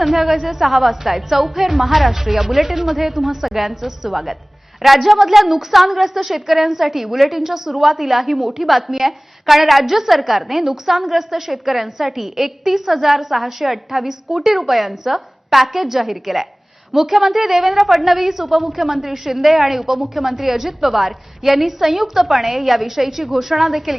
संध्याकाळचे सहा वाजता चौफेर महाराष्ट्र या बुलेटिनमध्ये तुम्हा सगळ्यांचं स्वागत. राज्यामधल्या नुकसानग्रस्त शेतकऱ्यांसाठी बुलेटिनच्या सुरुवातीला ही मोठी बातमी आहे. कारण राज्य सरकारने नुकसानग्रस्त शेतकऱ्यांसाठी एकतीस हजार सहाशे अठ्ठावीस कोटी रुपयांचं पॅकेज जाहीर केलंय. मुख्यमंत्री देवेंद्र फडणवीस उपमुख्यमंत्री शिंदे आणि उपमुख्यमंत्री अजित पवार यांनी संयुक्तपणे याविषयीची घोषणा देखील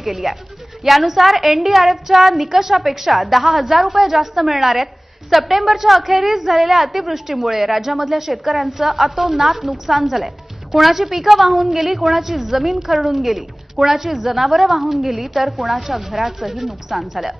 केली आहे. यानुसार एनडीआरएफच्या निकषापेक्षा दहा हजार रुपये जास्त मिळणार आहेत. सप्टेंबरच्या अखेरीस झालेल्या अतिवृष्टीमुळे राज्यामधल्या शेतकऱ्यांचं अतोनात नुकसान झालंय. कुणाची पिकं वाहून गेली कुणाची जमीन खरडून गेली कुणाची जनावरं वाहून गेली तर कुणाच्या घराचंही नुकसान झालं.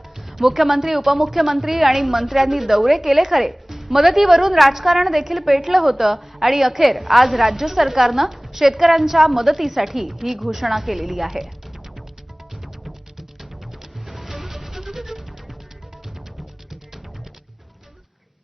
मुख्यमंत्री उपमुख्यमंत्री आणि मंत्र्यांनी दौरे केले खरे. मदतीवरून राजकारण देखील पेटलं होतं आणि अखेर आज राज्य सरकारनं शेतकऱ्यांच्या मदतीसाठी ही घोषणा केलेली आहे.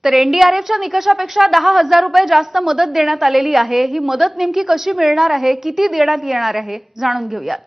तर एनडीआरएफच्या निकषापेक्षा दहा हजार रुपये जास्त मदत देण्यात आलेली आहे. ही मदत नेमकी कशी मिळणार आहे? किती देण्यात येणार आहे? जाणून घेऊयात.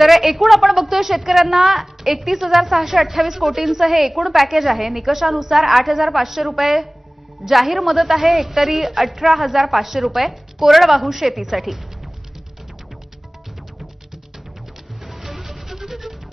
तर एकूण आपण बघतोय शेतकऱ्यांना एकतीस हजार सहाशे अठ्ठावीस कोटींचं हे एकूण पॅकेज आहे. निकषानुसार आठ हजार पाचशे रुपये जाहीर मदत आहे. हेक्टरी अठरा हजार पाचशे रुपये कोरडवाहू शेतीसाठी.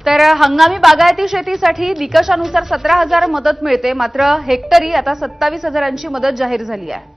तर हंगामी बागायती शेतीसाठी निकषानुसार सतरा हजार मदत मिळते. मात्र हेक्टरी आता सत्तावीस हजारांची मदत जाहीर झाली आहे.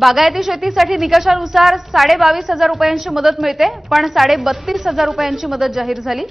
बागायती शेतीसाठी निकषानुसार साडेबावीस हजार रुपयांची मदत मिळते पण साडे बत्तीस हजार रुपयांची मदत जाहीर झाली.